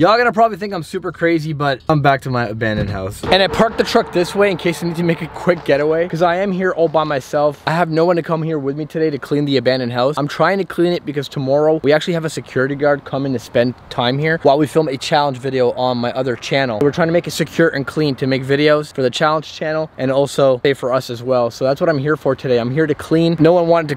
Y'all gonna probably think I'm super crazy, but I'm back to my abandoned house. And I parked the truck this way in case I need to make a quick getaway because I am here all by myself. I have no one to come here with me today to clean the abandoned house. I'm trying to clean it because tomorrow we actually have a security guard coming to spend time here while we film a challenge video on my other channel. We're trying to make it secure and clean to make videos for the challenge channel and also pay for us as well. So that's what I'm here for today. I'm here to clean. No one wanted to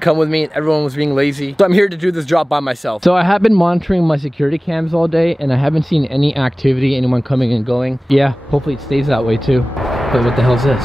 come with me. Everyone was being lazy. So I'm here to do this job by myself. So I have been monitoring my security cams all day and I haven't seen any activity, anyone coming and going. Yeah, hopefully it stays that way too. But what the hell is this?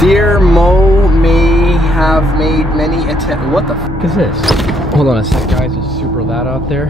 Dear Moe may have made many attempts. What the f is this? Hold on a sec, guys. It's super loud out there.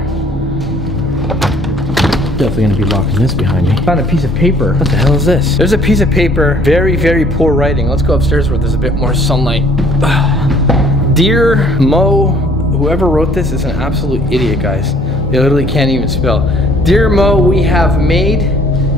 Definitely gonna be locking this behind me. Found a piece of paper. What the hell is this? There's a piece of paper. Very, very poor writing. Let's go upstairs where there's a bit more sunlight. Dear Moe whoever wrote this is an absolute idiot, guys. They literally can't even spell. Dear Moe, we have made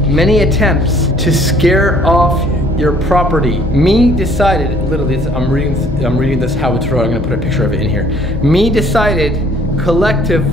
many attempts to scare off your property. Me decided, literally, I'm reading, I'm reading this how it's wrote. I'm gonna put a picture of it in here. Me decided, collective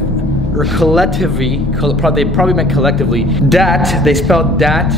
or collectively, they probably meant collectively, that, they spelled that.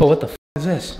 Oh, what the f is this?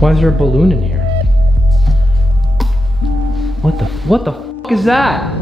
Why is there a balloon in here? What the, what the is that?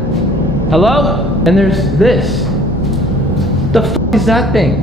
Hello? And there's this. The f is that thing?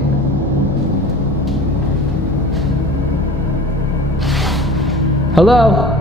Hello?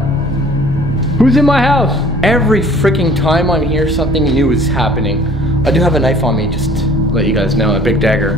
Who's in my house? Every freaking time I'm here, something new is happening. I do have a knife on me, just let you guys know, a big dagger.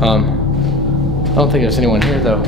Um, I don't think there's anyone here though.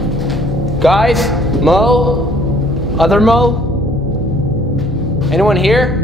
Guys, Mo, other Mo, anyone here?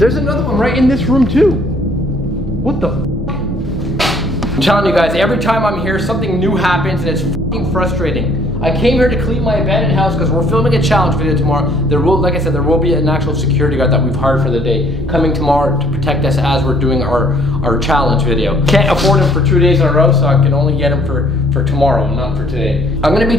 There's another one right in this room too. What the I'm telling you guys, every time I'm here, something new happens and it's frustrating. I came here to clean my abandoned house because we're filming a challenge video tomorrow. There will, like I said, there will be an actual security guard that we've hired for the day coming tomorrow to protect us as we're doing our, our challenge video. Can't afford him for two days in a row, so I can only get him for, for tomorrow, not for today. I'm gonna be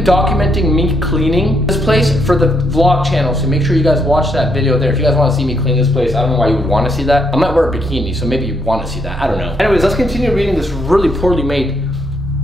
documenting me cleaning this place for the vlog channel, so make sure you guys watch that video there. If you guys wanna see me clean this place, I don't know why you would wanna see that. I might wear a bikini, so maybe you wanna see that, I don't know. Anyways, let's continue reading this really poorly made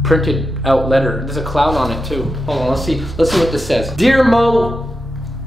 printed out letter. There's a clown on it too. Hold on, let's see. Let's see what this says. Dear Moe,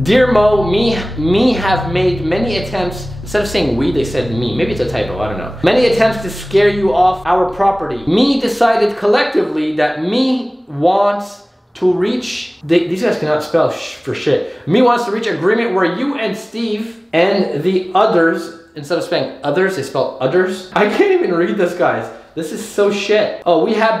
dear Moe, me, me have made many attempts. Instead of saying we, they said me. Maybe it's a typo, I don't know. Many attempts to scare you off our property. Me decided collectively that me wants to reach, they, these guys cannot spell sh for shit. Me wants to reach agreement where you and Steve and the others, instead of spelling others, they spell others. I can't even read this, guys. This is so shit. Oh, we have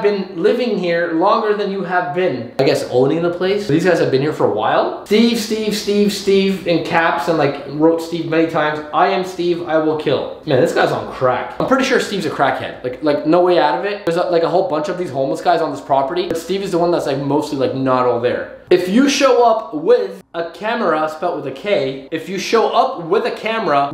been living here longer than you have been. I guess owning the place. These guys have been here for a while. Steve, Steve, Steve, Steve in caps and like wrote Steve many times. I am Steve, I will kill. Man, this guy's on crack. I'm pretty sure Steve's a crackhead. Like, like no way out of it. There's a, like a whole bunch of these homeless guys on this property. But Steve is the one that's like mostly like not all there. If you show up with a camera spelled with a K, if you show up with a camera,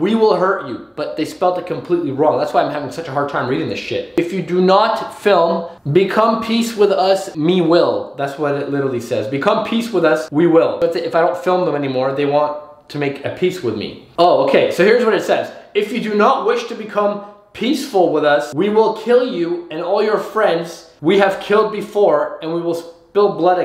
we will hurt you. But they spelled it completely wrong. That's why I'm having such a hard time reading this shit. If you do not film, become peace with us, me will. That's what it literally says. Become peace with us, we will. But if I don't film them anymore, they want to make a peace with me. Oh, okay, so here's what it says. If you do not wish to become peaceful with us, we will kill you and all your friends we have killed before and we will spill blood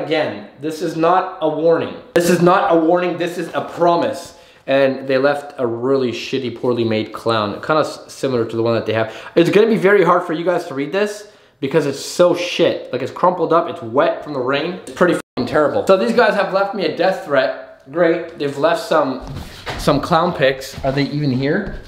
again. This is not a warning. This is not a warning, this is a promise. And they left a really shitty, poorly made clown. Kind of similar to the one that they have. It's gonna be very hard for you guys to read this because it's so shit. Like it's crumpled up, it's wet from the rain. It's pretty terrible. So these guys have left me a death threat. Great, they've left some, some clown pics. Are they even here?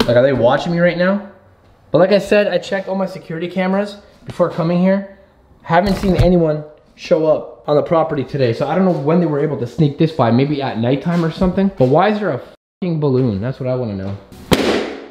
Like, are they watching me right now? But like I said, I checked all my security cameras before coming here. Haven't seen anyone show up on the property today. So I don't know when they were able to sneak this by. Maybe at nighttime or something. But why is there a balloon? That's what I want to know.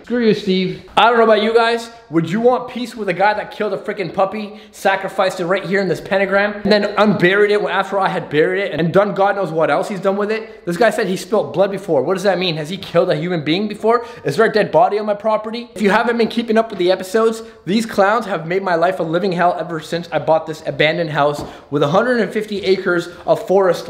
Screw you, Steve. I don't know about you guys. Would you want peace with a guy that killed a freaking puppy, sacrificed it right here in this pentagram, and then unburied it after I had buried it, and done God knows what else he's done with it? This guy said he spilled blood before. What does that mean? Has he killed a human being before? Is there a dead body on my property? If you haven't been keeping up with the episodes, these clowns have made my life a living hell ever since I bought this abandoned house with 150 acres of forest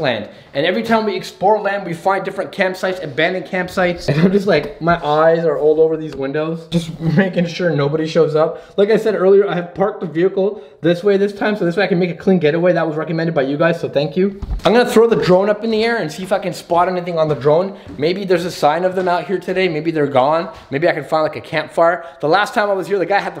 land. And every time we explore land, we find different campsites, abandoned campsites. And I'm just like, my eyes are all over these these windows, just making sure nobody shows up. Like I said earlier, I have parked the vehicle this way this time, so this way I can make a clean getaway. That was recommended by you guys, so thank you. I'm gonna throw the drone up in the air and see if I can spot anything on the drone. Maybe there's a sign of them out here today. Maybe they're gone. Maybe I can find like a campfire. The last time I was here, the guy had the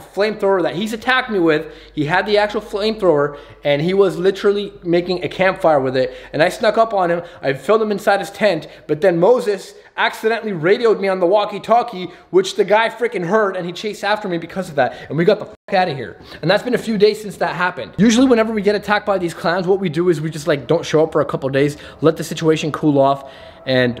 flamethrower that he's attacked me with. He had the actual flamethrower and he was literally making a campfire with it. And I snuck up on him. I filmed him inside his tent, but then Moses accidentally radioed me on the walkie-talkie, which the guy freaking heard, and he chased after me because of that. And we got the fuck out of here. And that's been a few days since that happened. Usually whenever we get attacked by these clowns, what we do is we just like don't show up for a couple days, let the situation cool off. And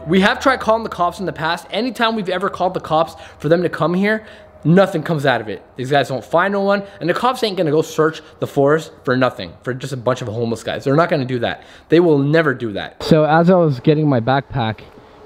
we have tried calling the cops in the past. Anytime we've ever called the cops for them to come here, nothing comes out of it. These guys don't find no one, and the cops ain't gonna go search the forest for nothing, for just a bunch of homeless guys. They're not gonna do that. They will never do that. So as I was getting my backpack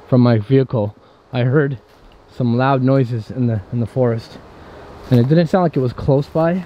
from my vehicle, I heard some loud noises in the in the forest. And it didn't sound like it was close by,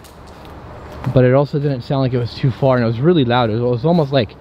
but it also didn't sound like it was too far and it was really loud. It was, it was almost like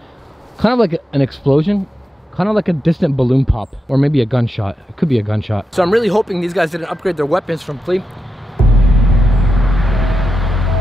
kind of like an explosion, kind of like a distant balloon pop or maybe a gunshot. It could be a gunshot. So I'm really hoping these guys didn't upgrade their weapons from flea.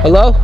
Hello?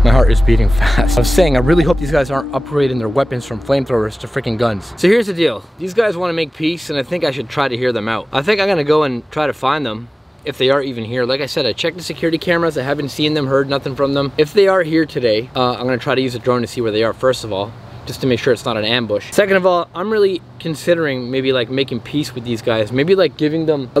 My heart is beating fast. I was saying, I really hope these guys aren't upgrading their weapons from flamethrowers to freaking guns. So here's the deal. These guys want to make peace, and I think I should try to hear them out. I think I'm gonna go and try to find them if they are even here. Like I said, I checked the security cameras. I haven't seen them, heard nothing from them. If they are here today, uh, I'm gonna try to use a drone to see where they are, first of all just to make sure it's not an ambush. Second of all, I'm really considering maybe like making peace with these guys. Maybe like giving them a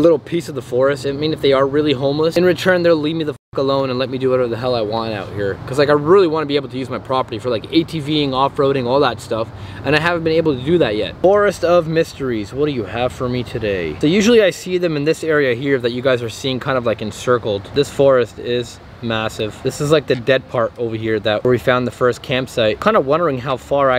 little piece of the forest. I mean, if they are really homeless, in return, they'll leave me the alone and let me do whatever the hell I want out here. Cause like I really want to be able to use my property for like ATVing, off-roading, all that stuff. And I haven't been able to do that yet. Forest of Mysteries, what do you have for me today? So usually I see them in this area here that you guys are seeing kind of like encircled. This forest is massive. This is like the dead part over here that where we found the first campsite. Kind of wondering how far I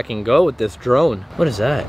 can go with this drone. What is that?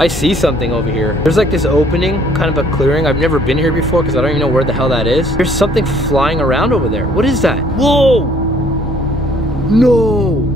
I see something over here. There's like this opening, kind of a clearing. I've never been here before because I don't even know where the hell that is. There's something flying around over there. What is that? Whoa! No!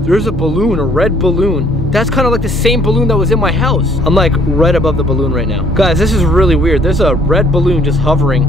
There's a balloon, a red balloon. That's kind of like the same balloon that was in my house. I'm like right above the balloon right now. Guys, this is really weird. There's a red balloon just hovering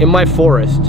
in my forest.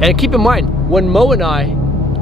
And keep in mind, when Mo and I,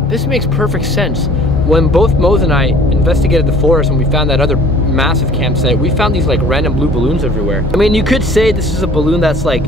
this makes perfect sense. When both Mose and I investigated the forest and we found that other massive campsite, we found these like random blue balloons everywhere. I mean, you could say this is a balloon that's like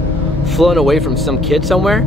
flown away from some kid somewhere,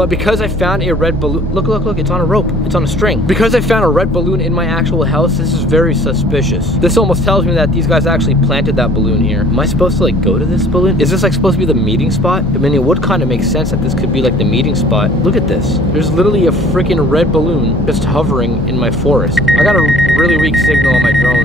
but because I found a red balloon, look, look, look, it's on a rope, it's on a string. Because I found a red balloon in my actual house, this is very suspicious. This almost tells me that these guys actually planted that balloon here. Am I supposed to like go to this balloon? Is this like supposed to be the meeting spot? I mean, it would kind of make sense that this could be like the meeting spot. Look at this. There's literally a freaking red balloon just hovering in my forest. I got a really weak signal on my drone.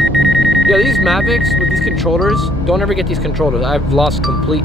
Yeah, these Mavics with these controllers, don't ever get these controllers. I've lost complete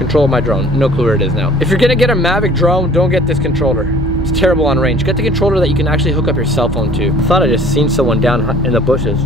control my drone. No clue where it is now. If you're gonna get a Mavic drone, don't get this controller. It's terrible on range. Get the controller that you can actually hook up your cell phone to. I thought I just seen someone down in the bushes.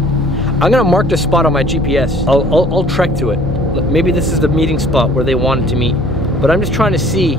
I'm gonna mark this spot on my GPS. I'll, I'll, I'll trek to it. Maybe this is the meeting spot where they wanted to meet. But I'm just trying to see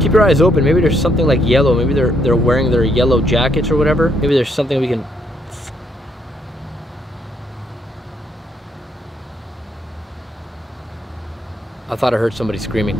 keep your eyes open. Maybe there's something like yellow. Maybe they're they're wearing their yellow jackets or whatever. Maybe there's something we can I thought I heard somebody screaming.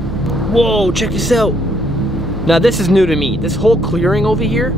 Whoa, check this out. Now this is new to me. This whole clearing over here,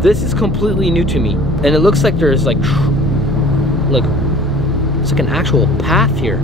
this is completely new to me. And it looks like there's like, like, it's like an actual path here.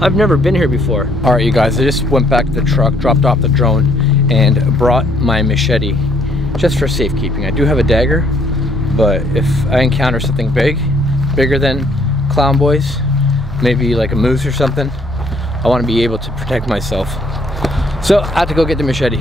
I've never been here before. All right, you guys, I just went back to the truck, dropped off the drone, and brought my machete just for safekeeping. I do have a dagger, but if I encounter something big, bigger than clown boys, maybe like a moose or something, I want to be able to protect myself. So I have to go get the machete.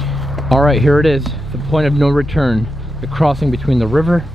All right, here it is, the point of no return, the crossing between the river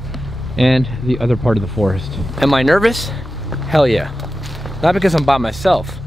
and the other part of the forest. Am I nervous? Hell yeah. Not because I'm by myself,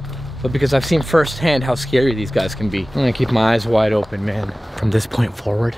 but because I've seen firsthand how scary these guys can be. I'm gonna keep my eyes wide open, man. From this point forward,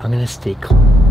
I'm gonna stay calm.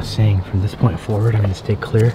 Was saying, from this point forward, I'm to stay clear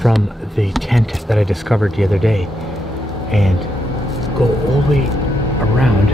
from the tent that I discovered the other day and go all the way around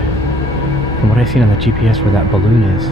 from what I've seen on the GPS where that balloon is.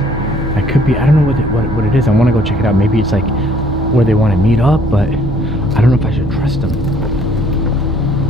I could be, I don't know what it, what, what it is. I want to go check it out. Maybe it's like where they want to meet up, but I don't know if I should trust them.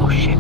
Oh shit.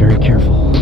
Very careful.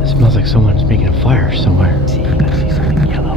It smells like someone's making a fire somewhere. See, I see something yellow.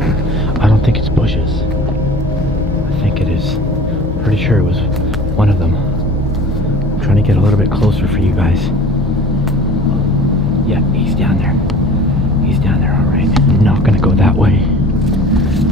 I don't think it's bushes. I think it is. Pretty sure it was one of them. I'm trying to get a little bit closer for you guys. Yeah, he's down there. He's down there, all right. Not gonna go that way.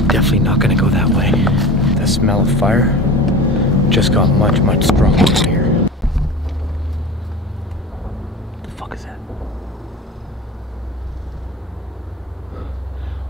Definitely not gonna go that way. The smell of fire just got much, much stronger here. The fuck is that?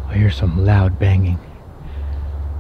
I some loud banging.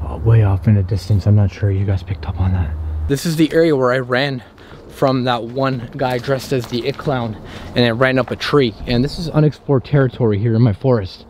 Oh, way off in the distance. I'm not sure you guys picked up on that. This is the area where I ran from that one guy dressed as the it clown and it ran up a tree. And this is unexplored territory here in my forest.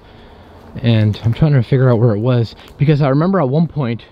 And I'm trying to figure out where it was because I remember at one point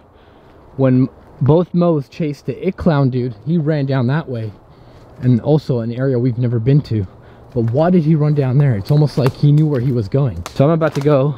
when both Mo's chased the it clown dude, he ran down that way and also an area we've never been to. But why did he run down there? It's almost like he knew where he was going. So I'm about to go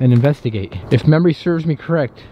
and investigate. If memory serves me correct,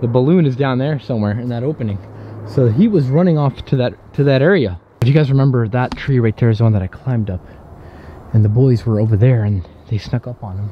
the balloon is down there somewhere in that opening. So he was running off to that to that area. If you guys remember that tree right there is the one that I climbed up. And the bullies were over there and they snuck up on him.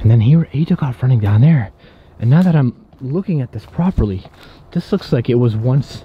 And then he, he took off running down there. And now that I'm looking at this properly, this looks like it was once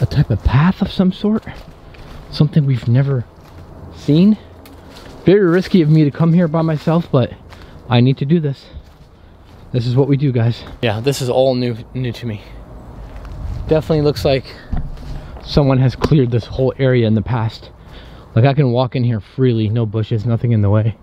a type of path of some sort. Something we've never seen. Very risky of me to come here by myself, but I need to do this. This is what we do, guys. Yeah, this is all new new to me. Definitely looks like someone has cleared this whole area in the past. Like I can walk in here freely, no bushes, nothing in the way.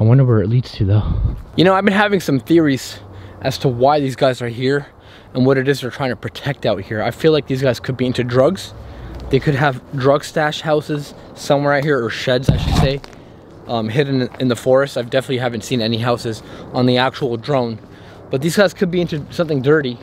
I wonder where it leads to though. You know, I've been having some theories as to why these guys are here and what it is they're trying to protect out here. I feel like these guys could be into drugs. They could have drug stash houses somewhere out here, or sheds, I should say, um, hidden in the forest. I definitely haven't seen any houses on the actual drone. But these guys could be into something dirty,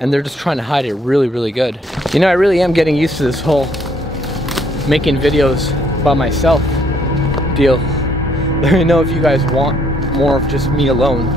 and they're just trying to hide it really, really good. You know, I really am getting used to this whole making videos by myself deal. Let me know if you guys want more of just me alone.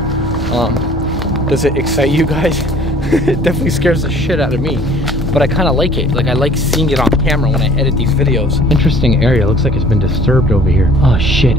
Um, does it excite you guys? it definitely scares the shit out of me but I kind of like it. Like I like seeing it on camera when I edit these videos. Interesting area. Looks like it's been disturbed over here. Oh shit.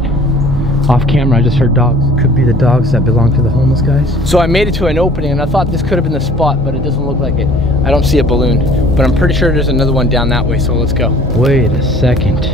Off camera, I just heard dogs. Could be the dogs that belong to the homeless guys. So I made it to an opening and I thought this could have been the spot, but it doesn't look like it. I don't see a balloon, but I'm pretty sure there's another one down that way, so let's go. Wait a second.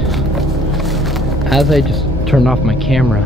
As I just turned off my camera,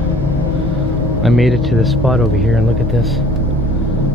I made it to the spot over here and look at this.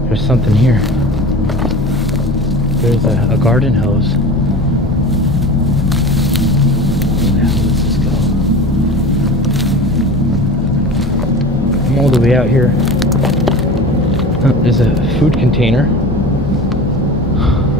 There's something here. There's a, a garden hose. Let's go. I'm all the way out here. There's a food container.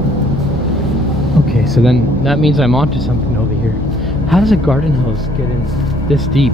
Okay, so then that means I'm onto something over here. How does a garden hose get in this deep?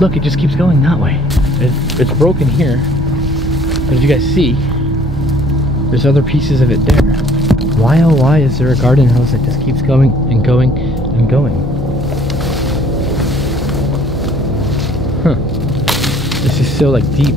Look, it just keeps going that way. It, it's broken here. As you guys see, there's other pieces of it there. Why oh why is there a garden hose that just keeps going and going and going? Huh. This is so like deep.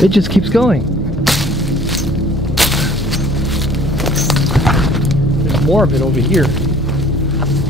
It just keeps going. There's more of it over here.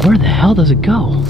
Where the hell does it go?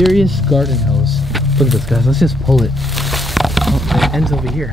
Mysterious garden hose. Look at this, guys. Let's just pull it. Oh, it ends over here.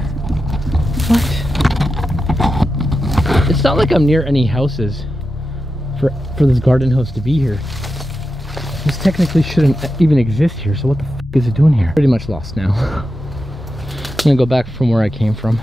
What? It's not like I'm near any houses for for this garden hose to be here. This technically shouldn't even exist here, so what the f is it doing here? Pretty much lost now. I'm gonna go back from where I came from.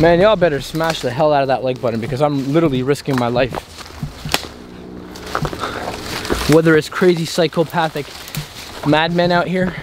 Man, y'all better smash the hell out of that like button because I'm literally risking my life. Whether it's crazy psychopathic madmen out here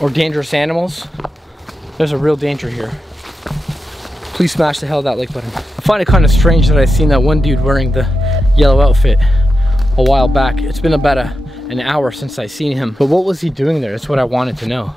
or dangerous animals, there's a real danger here. Please smash the hell that like button. I find it kind of strange that I've seen that one dude wearing the yellow outfit a while back. It's been about a, an hour since I seen him. But what was he doing there? That's what I wanted to know.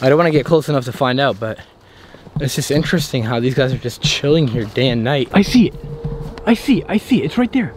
I don't want to get close enough to find out, but it's just interesting how these guys are just chilling here day and night. I see it. I see. I see it. It's right there.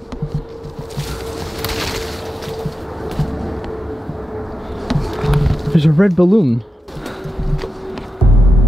There's a red balloon.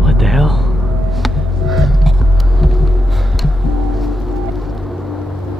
What the hell?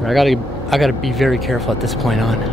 I gotta, I gotta be very careful at this point on.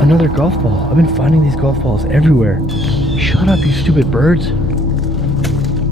Another golf ball. I've been finding these golf balls everywhere. Shut up, you stupid birds.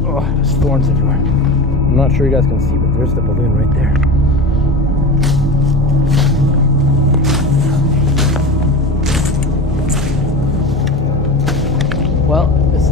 Oh, there's thorns everywhere. I'm not sure you guys can see, but there's the balloon right there.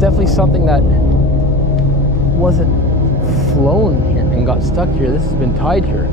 Definitely something that wasn't flown here and got stuck here. This has been tied here.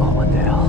Oh, what the hell?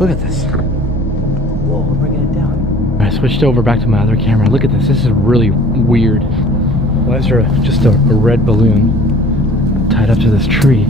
Look at this. Whoa, we're bringing it down. I switched over back to my other camera. Look at this. This is really weird. Why is there just a, a red balloon tied up to this tree?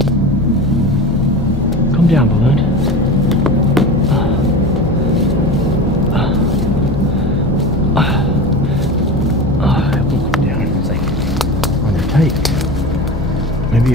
Come down, balloon.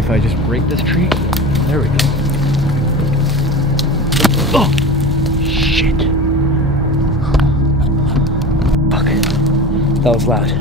If I just break this tree. There we go. Oh! Shit. Fuck. That was loud.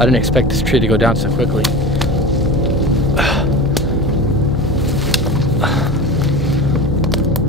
I didn't expect this tree to go down so quickly.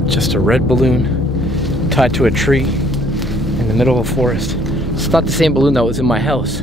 Just a red balloon tied to a tree in the middle of a forest. It's not the same balloon that was in my house.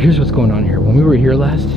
Here's what's going on here. When we were here last,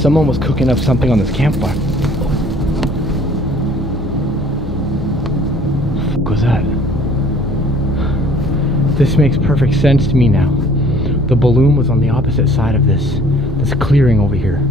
someone was cooking up something on this campfire. What was that? This makes perfect sense to me now. The balloon was on the opposite side of this, this clearing over here.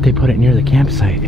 They put it near the campsite.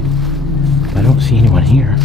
I don't see anyone here.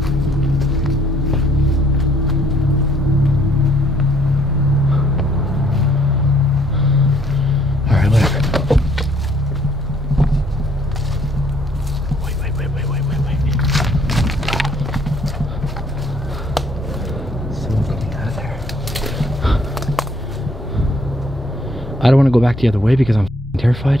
I don't want to go back the other way because I'm terrified.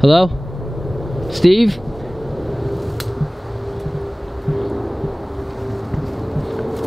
Hello? Steve?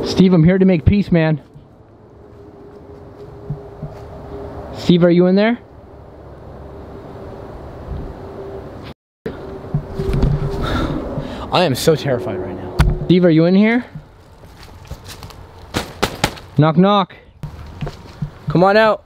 Steve, I'm here to make peace, man. Steve, are you in there? I am so terrified right now. Steve, are you in here? Knock, knock. Come on out.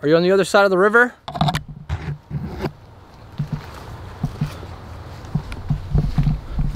Are you on the other side of the river?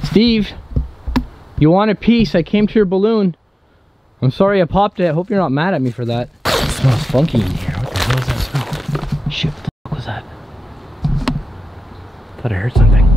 Steve, you wanted peace. I came to your balloon. I'm sorry I popped it. I hope you're not mad at me for that. It smells funky in here. What the hell is that smell? Shit, what the fuck was that? Thought I heard something.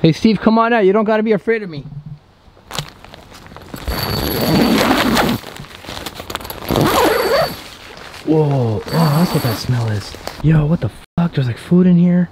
Hey Steve, come on out. You don't gotta be afraid of me. Whoa, oh, that's what that smell is. Yo, what the fuck? There's like food in here,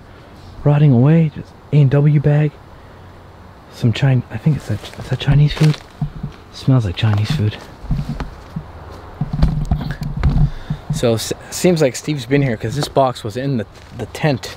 rotting away. Just A&W bag. Some Chinese, I think it's that, is that Chinese food? smells like Chinese food. So, seems like Steve's been here because this box was in the, the tent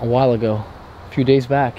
a while ago, a few days back.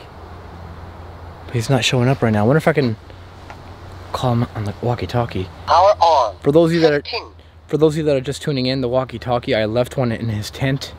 But he's not showing up right now. I wonder if I can call him on the walkie-talkie. Power on. For those of you that are for those of you that are just tuning in, the walkie-talkie, I left one in his tent,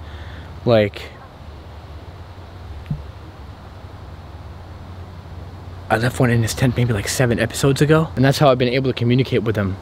like, I left one in his tent maybe like seven episodes ago, and that's how I've been able to communicate with him,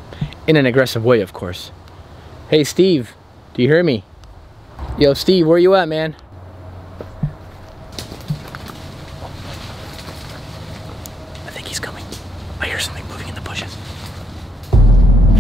in an aggressive way, of course. Hey, Steve, do you hear me? Yo, Steve, where you at, man?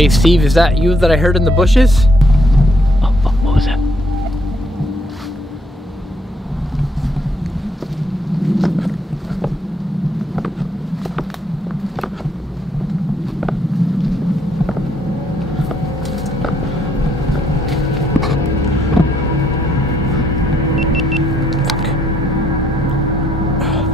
Hey Steve, is that you that I heard in the bushes? Oh, oh what was that?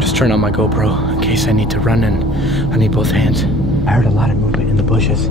Just turn on my GoPro in case I need to run and I need both hands. I heard a lot of movement in the bushes.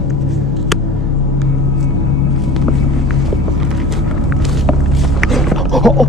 Oh, oh.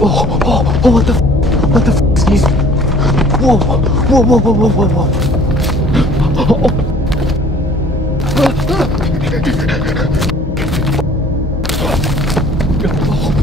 Oh, oh, oh, oh, what the, f what the f is these? Whoa, whoa, whoa, whoa, whoa, whoa, whoa. Oh, oh.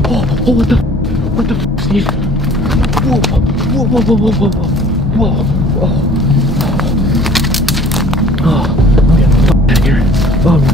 Oh, oh, what the, what the f, Steve? Whoa, whoa, whoa, whoa, whoa, whoa, whoa, whoa. Oh no. Oh no.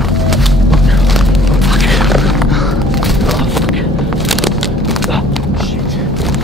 Oh fuck. Oh fuck. Oh shit.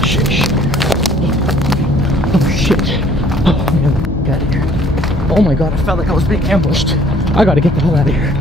Shit, shit. Oh shit. Oh man, get out of here. Oh my god, I felt like I was being ambushed. I gotta get the hell out of here.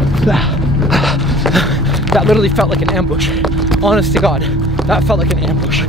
That literally felt like an ambush. Honest to God, that felt like an ambush.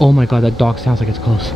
Oh my god, that dog sounds like it's close.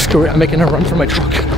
Screw it, I'm making a run for my truck.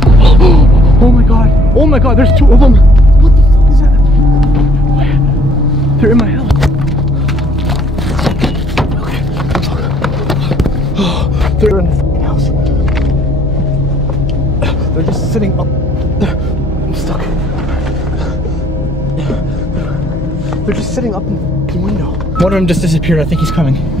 Them just disappeared. I think he's coming.